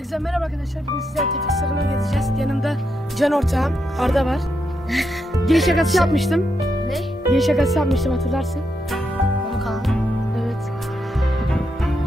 Herkese merhaba arkadaşlar. Bugün sizlerle Tevfik Sarı'na gezeceğiz. Yanımda Can Ortağım, Arda var. Giriş şakası yapmıştım. Ne? Giriş şakası yapmıştım hatırlarsın. Onu kan. Evet.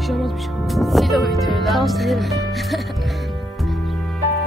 Bir şey olmaz bir şey olmaz. Sil o videoyu Tamam lan. silerim.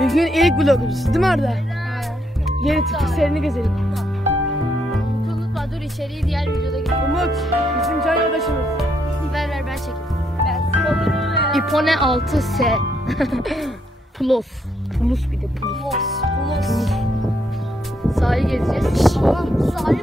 Bugün ilk vlogumuz değil mi Arda? Yeni Tevfik Sarı'nı gezelim. Unutma dur içeriği diğer videoda gör. Umut, bizim can yoldaşımız. Ver ver ben çekeyim. İpone 6S. Plus. Plus bir de plus. Sahil gezeceğiz. Sahil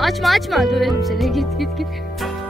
Açma açma döverim seni. Git git git.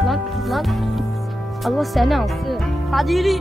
Lan lan. Allah seni alsın. Hadi yürü.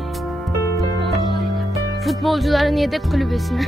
Futbolcuların yedek kulübesine.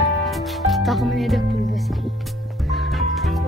Takımın yedek kulübesine.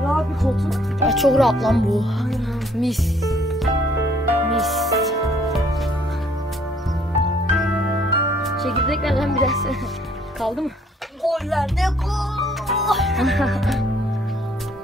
Rahat bir koltuk. Ya çok rahat lan bu. Mis. Mis. Çekirdeklerden biraz kaldı mı? Gollerde gol.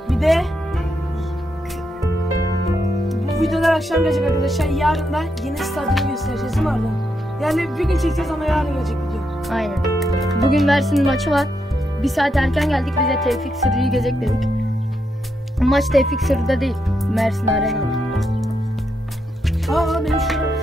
bir de bu videolar akşam gelecek arkadaşlar. Yarın da yeni stadyumu göstereceğiz değil mi Arda? Yani bir gün çekeceğiz ama yarın gelecek video. Aynen. Bugün Mersin maçı var. Bir saat erken geldik bize Tevfik Sırrı'yı gezecek dedik. Maç Tevfik Sırrı'da değil. Mersin Arena'da. Aa benim şu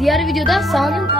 Diğer videoda sahanın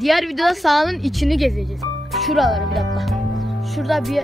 Diğer videoda sahanın içini gezeceğiz. Şuraları bir dakika. Şurada bir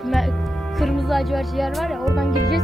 kırmızı lacivert yer var ya oradan gireceğiz.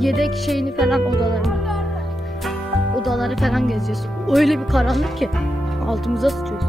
Yedek şeyini falan odalarını. Odaları falan gezeceğiz. Öyle bir karanlık ki altımıza sıçıyoruz.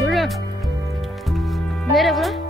Görüyor musun? Nere bura?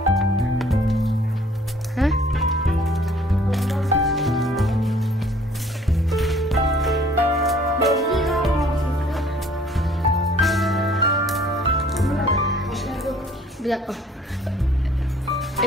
Dakika.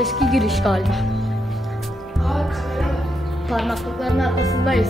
Eski giriş galiba. Parmaklıkların arkasındayız.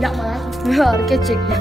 Yapma lan. Hareket çekti.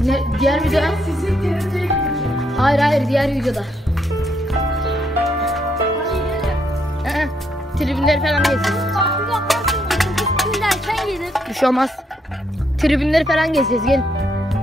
Ne, diğer videoda? Sizin TRT'ye gidecek. Hayır hayır diğer videoda. Tribünleri falan gezeceğiz. Bir şey olmaz. Tribünleri falan gezeceğiz gelin.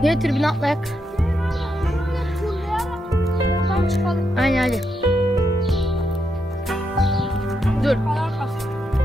Niye tribüne atlayak? Aynen hadi. Dur.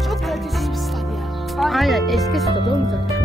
Çok kalitesiz bir stad ya. Aynen eski stat oğlum zaten.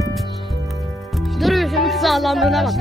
Dur bir şunun sağlamlığına bak.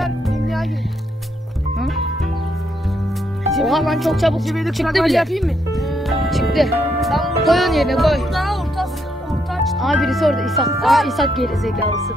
Oha lan çok çabuk çıktı bile. yapayım mı? Çıktı. Koy onu yerine koy. Aa birisi orada İshak. Aa İshak geri zekalısı.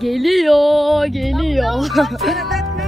Geliyor, geliyor.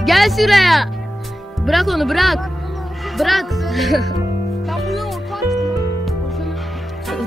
Gel şuraya. Bırak onu bırak. Bırak.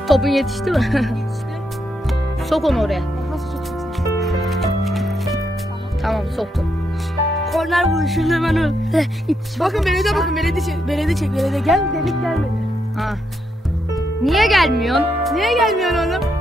Topun yetişti mi? Sok onu oraya. Tamam soktum. Korner vuruşunda hemen öl. Bakın belediye bakın belediye çek. Belediye çek belediye. Gel dedik gelmedi. Ha. Niye gelmiyorsun? Niye gelmiyorsun oğlum?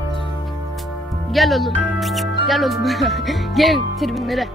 Gel oğlum. Gel oğlum. Gel tribünlere.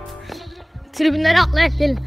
Tribünlere atlayak gelin.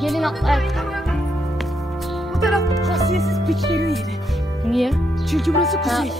Gelin atlayak. Bu taraf hasiyetsiz piçlerin yeri. Niye? Çünkü burası kuzey.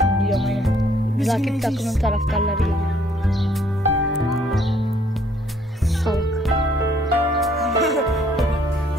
aynen. Biz Rakip güneydeyiz. takımın taraftarları geliyor.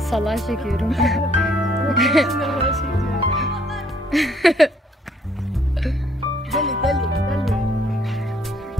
Salağa çekiyorum.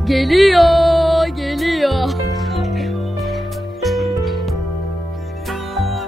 Geliyor, geliyor.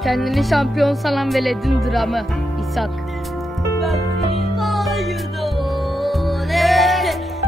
Kendini şampiyon sanan veledin dramı. İshak.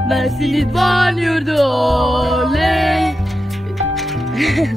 Mersin İdman yurdu oley.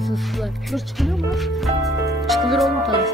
Sustular. Dur çıkıyor mu? Çıkılır oğlum tabii.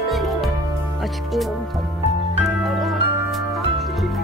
Açık değil oğlum tabii. Tam şu çizgide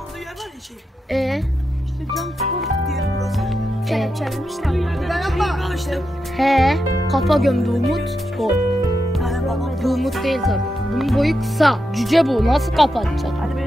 olduğu yer var ya şey. Ee, İşte cam spor diye burası. Kelepçelemişler. Ben yapma. İşte. he, kafa gömdü Umut. Babam. Bu Umut değil tabii. Bunun boyu kısa. Cüce bu. Nasıl kapatacak? Hadi.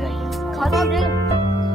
Hadi gidelim.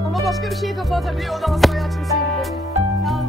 Ama başka bir şeye kafa atabiliyor o da asmayı açmış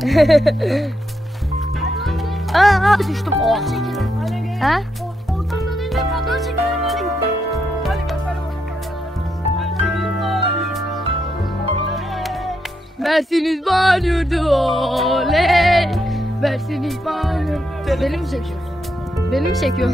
sevgileri. Aa, aa, düştüm. Oh. Ha? İzban yurdu oley. Mersin İzban yurdu. Beni mi çekiyor? Beni mi çekiyor?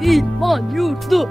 İzban yurdu.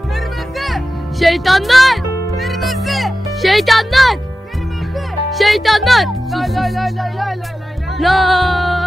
Şeytanlar! Kırmızı. Şeytanlar! Kırmızı. Şeytanlar! Lay lay lay lay lay lay lay lay.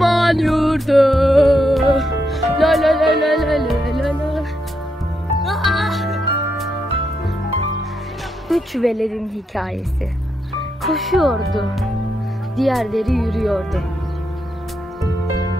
İzman yurdu. La la la la la la la la. Üç veledin hikayesi. Koşuyordu. Diğerleri yürüyordu.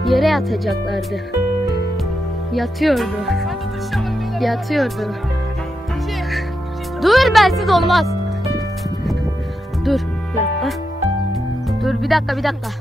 Yere yatacaklardı. Yatıyordu. Yatıyordu. Dur bensiz olmaz. Dur. Dur bir dakika bir dakika.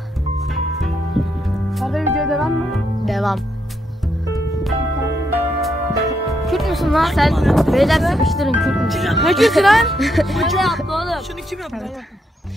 Devam mı? Devam. Kürt müsün lan sen? Beyler sıkıştırın Kürt müsün? Ne diyorsun lan? Şöyle yaptı oğlum. Şunu kim yaptı?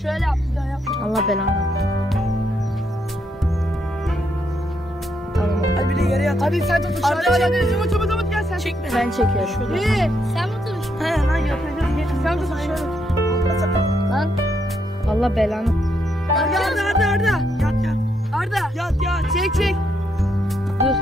Şöyle yap. Bir daha yap. Allah belanı. Hadi bir de yere yat. Hadi sen tut. Hadi hadi hadi. Zıvıt zıvıt zıvıt gel sen. Çekme. Ben çekiyorum. İyi. Sen mi tutuşun? He lan yapacağız. Gel. Sen tut şöyle. Lan. Allah belanı. Arda Arda Arda Arda. Yat yat. Arda. Yat yat. Çek çek. Dur.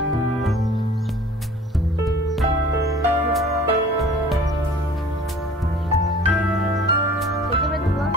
Çekemedim lan.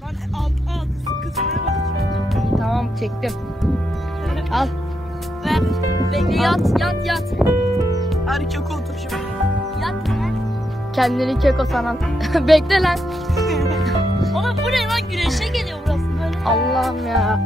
Lan alt alt. Kısmaya bak. Tamam çektim. Al. Ver. Bekle yat yat yat. Hadi kök otur şimdi. Yat. Kendini keko sanan. Bekle lan. Allah'ım ya.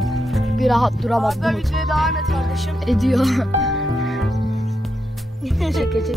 Bir rahat duramadım. Arda videoya devam et kardeşim. Ediyor. çek çek.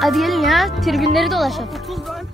Hadi gelin ya. Tribünleri dolaşalım. 30 lan.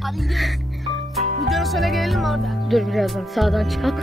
Hadi gidelim. Videonun sonuna gelelim orada? Dur birazdan sağdan çıkak.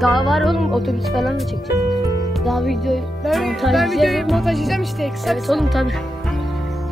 Daha var oğlum otobüs falan da çekeceğiz. Daha videoyu Ben, ben montajlayacağız. videoyu montajlayacağım işte. Kısa Evet oğlum tabii.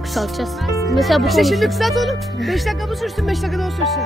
Kısaltacağız. Mesela bu İşte konu. şimdi kısalt oğlum. 5 dakika bu sürsün 5 dakika da o sürsün.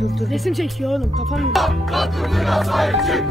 Dur dur. Resim çekiyor oğlum kafam yok.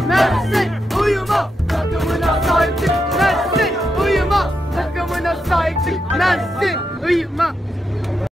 Mersin uyuma takımına sahip çık. Mersin uyuma takımına sahip çık. Mersin uyuma